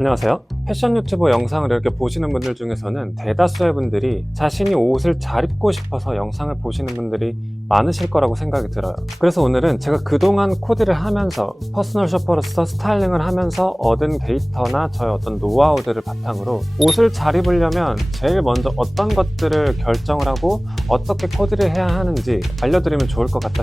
안녕하세요. 패션 유튜버 영상을 이렇게 보시는 분들 중에서는 대다수의 분들이 자신이 옷을 잘 입고 싶어서 영상을 보시는 분들이 많으실 거라고 생각이 들어요. 그래서 오늘은 제가 그동안 코디를 하면서 퍼스널 쇼퍼로서 스타일링을 하면서 얻은 데이터나 저의 어떤 노하우들을 바탕으로 옷을 잘 입으려면 제일 먼저 어떤 것들을 결정을 하고 어떻게 코디를 해야 하는지 알려드리면 좋을 것 같다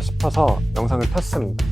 싶어서 영상을 켰습니다.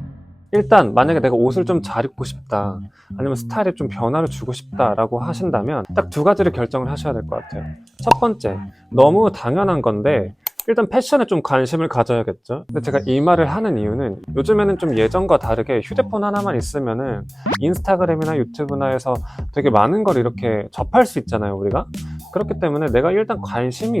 일단 만약에 내가 옷을 좀 잘 입고 싶다 아니면 스타일에 좀 변화를 주고 싶다라고 하신다면 딱 두 가지를 결정을 하셔야 될 것 같아요. 첫 번째 너무 당연한 건데 일단 패션에 좀 관심을 가져야겠죠. 근데 제가 이 말을 하는 이유는 요즘에는 좀 예전과 다르게 휴대폰 하나만 있으면은 인스타그램이나 유튜브나 해서 되게 많은 걸 이렇게 접할 수 있잖아요 우리가 그렇기 때문에 내가 일단 관심이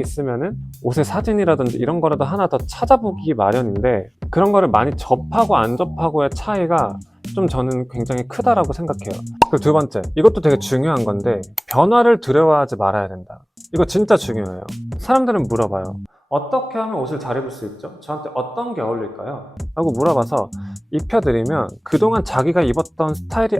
있으면은 옷의 사진이라든지 이런 거라도 하나 더 찾아보기 마련인데 그런 거를 많이 접하고 안 접하고의 차이가 좀 저는 굉장히 크다라고 생각해요. 그리고 두 번째, 이것도 되게 중요한 건데 변화를 두려워하지 말아야 된다. 이거 진짜 중요해요. 사람들은 물어봐요. 어떻게 하면 옷을 잘 입을 수 있죠? 저한테 어떤 게 어울릴까요? 라고 물어봐서 입혀드리면 그동안 자기가 입었던 스타일이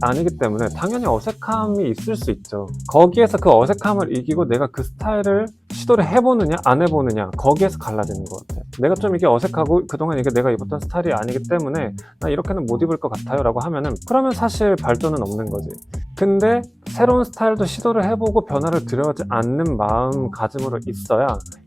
아니기 때문에 당연히 어색함이 있을 수 있죠. 거기에서 그 어색함을 이기고 내가 그 스타일을 시도를 해보느냐 안 해보느냐 거기에서 갈라지는 것 같아요. 내가 좀 이게 어색하고 그동안 이게 내가 입었던 스타일이 아니기 때문에 나 이렇게는 못 입을 것 같아요 라고 하면은 그러면 사실 발전은 없는 거지. 근데 새로운 스타일도 시도를 해보고 변화를 두려워하지 않는 마음가짐으로 있어야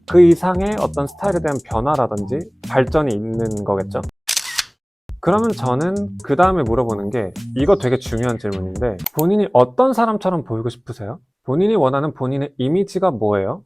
그 이상의 어떤 스타일에 대한 변화라든지 발전이 있는 거겠죠. 그러면 저는 그 다음에 물어보는 게 이거 되게 중요한 질문인데 본인이 어떤 사람처럼 보이고 싶으세요? 본인이 원하는 본인의 이미지가 뭐예요?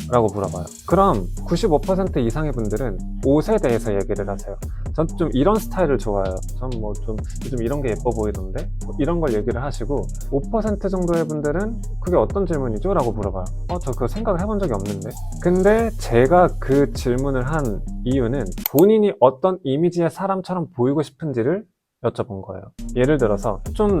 라고 물어봐요. 그럼 95% 이상의 분들은 옷에 대해서 얘기를 하세요. 전 좀 이런 스타일을 좋아해요. 전 뭐 좀 요즘 이런 게 예뻐 보이던데? 뭐 이런 걸 얘기를 하시고 5% 정도의 분들은 그게 어떤 질문이죠? 라고 물어봐요. 어, 저 그거 생각을 해본 적이 없는데? 근데 제가 그 질문을 한 이유는 본인이 어떤 이미지의 사람처럼 보이고 싶은지를 여쭤본 거예요. 예를 들어서 좀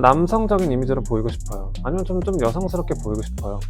남성적인 이미지로 보이고 싶어요. 아니면 좀, 좀 여성스럽게 보이고 싶어요.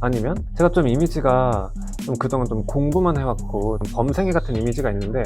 아니면 제가 좀 이미지가 좀 그동안 좀 공부만 해왔고 좀 범생이 같은 이미지가 있는데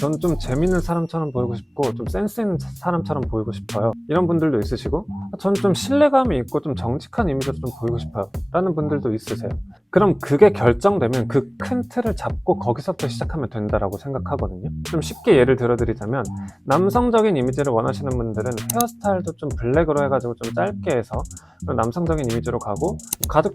저는 좀 재밌는 사람처럼 보이고 싶고 좀 센스 있는 사람처럼 보이고 싶어요. 이런 분들도 있으시고 저는 좀 신뢰감이 있고 좀 정직한 이미지로 좀 보이고 싶어요. 라는 분들도 있으세요. 그럼 그게 결정되면 그 큰 틀을 잡고 거기서부터 시작하면 된다라고 생각하거든요. 좀 쉽게 예를 들어드리자면 남성적인 이미지를 원하시는 분들은 헤어스타일도 좀 블랙으로 해가지고 좀 짧게 해서 남성적인 이미지로 가고 가죽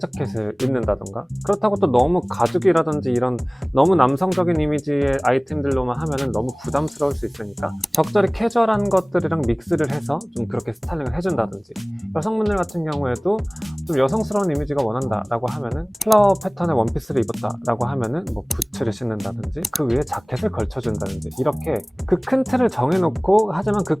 자켓을 입는다던가 그렇다고 또 너무 가죽이라든지 이런 너무 남성적인 이미지의 아이템들로만 하면은 너무 부담스러울 수 있으니까 적절히 캐주얼한 것들이랑 믹스를 해서 좀 그렇게 스타일링을 해준다든지 여성분들 같은 경우에도 좀 여성스러운 이미지가 원한다라고 하면은 플라워 패턴의 원피스를 입었다라고 하면은 뭐 부츠를 신는다든지 그 위에 자켓을 걸쳐준다든지 이렇게 그 큰 틀을 정해놓고 하지만 그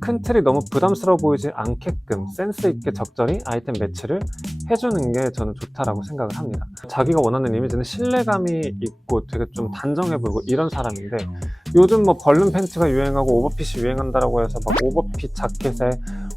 큰 틀이 너무 부담스러워 보이지 않게끔 센스 있게 적절히 아이템 매치를 해주는 게 저는 좋다라고 생각을 합니다. 자기가 원하는 이미지는 신뢰감이 있고 되게 좀 단정해 보이고 이런 사람인데 요즘 뭐 벌룬 팬츠가 유행하고 오버핏이 유행한다라고 해서 막 오버핏 자켓에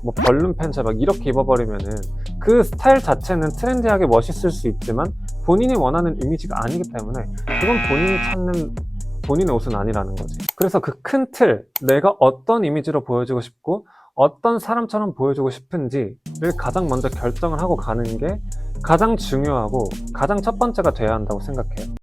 뭐 벌룬 팬츠 막 이렇게 입어버리면은 그 스타일 자체는 트렌디하게 멋있을 수 있지만 본인이 원하는 이미지가 아니기 때문에 그건 본인이 찾는 본인의 옷은 아니라는 거지. 그래서 그 큰 틀, 내가 어떤 이미지로 보여주고 싶고 어떤 사람처럼 보여주고 싶은지를 가장 먼저 결정을 하고 가는 게 가장 중요하고 가장 첫 번째가 돼야 한다고 생각해요.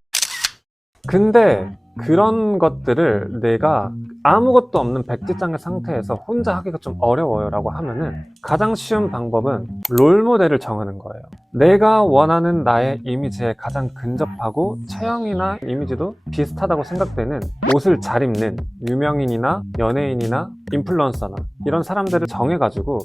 근데 그런 것들을 내가 아무것도 없는 백지장의 상태에서 혼자 하기가 좀 어려워요 라고 하면은 가장 쉬운 방법은 롤 모델을 정하는 거예요. 내가 원하는 나의 이미지에 가장 근접하고 체형이나 이미지도 비슷하다고 생각되는 옷을 잘 입는 유명인이나 연예인이나 인플루언서나 이런 사람들을 정해가지고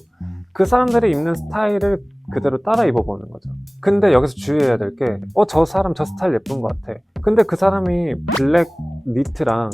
그 사람들이 입는 스타일을 그대로 따라 입어보는 거죠. 근데 여기서 주의해야 될 게, 어, 저 사람 저 스타일 예쁜 것 같아. 근데 그 사람이 블랙 니트랑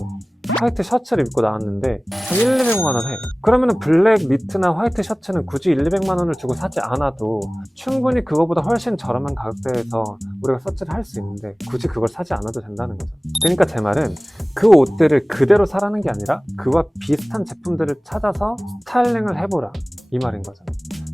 화이트 셔츠를 입고 나왔는데 한 1, 200만 원 해. 그러면은 블랙 니트나 화이트 셔츠는 굳이 1, 200만 원을 주고 사지 않아도 충분히 그거보다 훨씬 저렴한 가격대에서 우리가 서치를 할 수 있는데 굳이 그걸 사지 않아도 된다는 거죠. 그러니까 제 말은 그 옷들을 그대로 사라는 게 아니라 그와 비슷한 제품들을 찾아서 스타일링을 해보라 이 말인 거죠.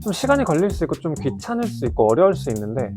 좀 시간이 걸릴 수 있고 좀 귀찮을 수 있고 어려울 수 있는데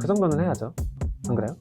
그 정도는 해야죠. 안 그래요?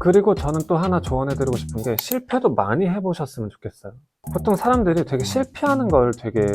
그리고 저는 또 하나 조언해드리고 싶은 게 실패도 많이 해보셨으면 좋겠어요. 보통 사람들이 되게 실패하는 걸 되게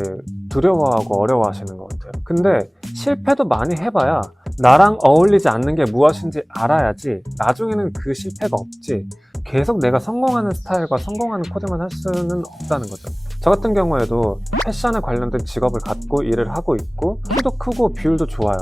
두려워하고 어려워하시는 것 같아요. 근데 실패도 많이 해봐야 나랑 어울리지 않는 게 무엇인지 알아야지 나중에는 그 실패가 없지 계속 내가 성공하는 스타일과 성공하는 코드만 할 수는 없다는 거죠. 저 같은 경우에도 패션에 관련된 직업을 갖고 일을 하고 있고 키도 크고 비율도 좋아요.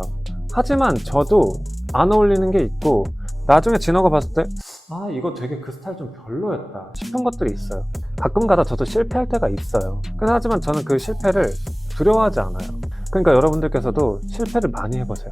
하지만 저도 안 어울리는 게 있고 나중에 지나고 봤을 때 아 이거 되게 그 스타일 좀 별로였다 싶은 것들이 있어요. 가끔 가다 저도 실패할 때가 있어요. 하지만 저는 그 실패를 두려워하지 않아요. 그러니까 여러분들께서도 실패를 많이 해보세요.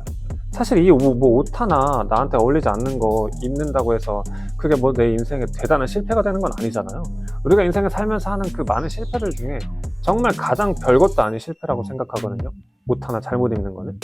사실 이 뭐 옷 하나 나한테 어울리지 않는 거 입는다고 해서 그게 뭐 내 인생에 대단한 실패가 되는 건 아니잖아요. 우리가 인생을 살면서 하는 그 많은 실패들 중에 정말 가장 별것도 아닌 실패라고 생각하거든요. 옷 하나 잘못 입는 거는.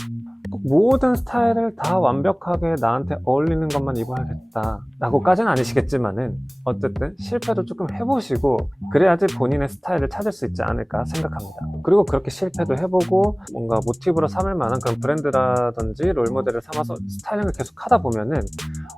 꼭 모든 스타일을 다 완벽하게 나한테 어울리는 것만 입어야겠다. 라고까지는 아니시겠지만은 어쨌든 실패도 조금 해보시고 그래야지 본인의 스타일을 찾을 수 있지 않을까 생각합니다. 그리고 그렇게 실패도 해보고 뭔가 모티브로 삼을 만한 그런 브랜드라든지 롤모델을 삼아서 스타일링을 계속 하다 보면은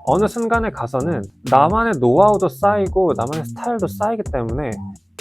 어느 순간에 가서는 나만의 노하우도 쌓이고 나만의 스타일도 쌓이기 때문에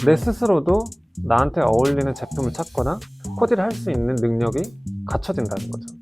내 스스로도 나한테 어울리는 제품을 찾거나 코디를 할 수 있는 능력이 갖춰진다는 거죠.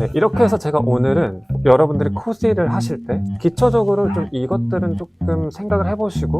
네, 이렇게 해서 제가 오늘은 여러분들이 코디를 하실 때 기초적으로 좀 이것들은 조금 생각을 해보시고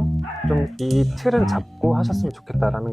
좀 이 틀은 잡고 하셨으면 좋겠다라는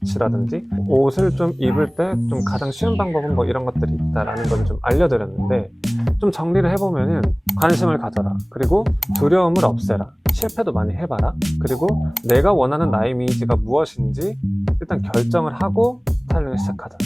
것이라든지 옷을 좀 입을 때 좀 가장 쉬운 방법은 뭐 이런 것들이 있다라는 걸좀 알려드렸는데 좀 정리를 해보면은 관심을 가져라. 그리고 두려움을 없애라. 실패도 많이 해봐라. 그리고 내가 원하는 나의 이미지가 무엇인지 일단 결정을 하고 스타일링을 시작하자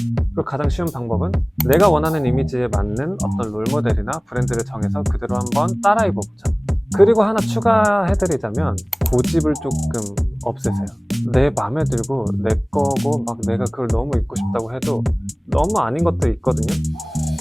그리고 가장 쉬운 방법은 내가 원하는 이미지에 맞는 어떤 롤모델이나 브랜드를 정해서 그대로 한번 따라 입어보자. 그리고 하나 추가해드리자면 고집을 조금 없애세요. 내 마음에 들고 내 거고 막 내가 그걸 너무 입고 싶다고 해도 너무 아닌 것도 있거든요.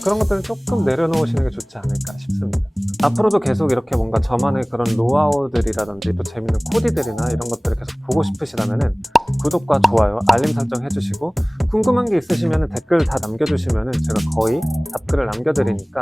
그런 것들은 조금 내려놓으시는 게 좋지 않을까 싶습니다. 앞으로도 계속 이렇게 뭔가 저만의 그런 노하우들이라든지 또 재밌는 코디들이나 이런 것들을 계속 보고 싶으시다면은 구독과 좋아요, 알림 설정 해주시고 궁금한 게 있으시면 댓글 다 남겨주시면 제가 거의 답글을 남겨드리니까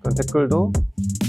그런 댓글도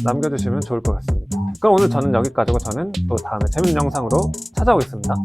남겨주시면 좋을 것 같습니다. 그럼 오늘 저는 여기까지고 저는 또 다음에 재밌는 영상으로 찾아오겠습니다.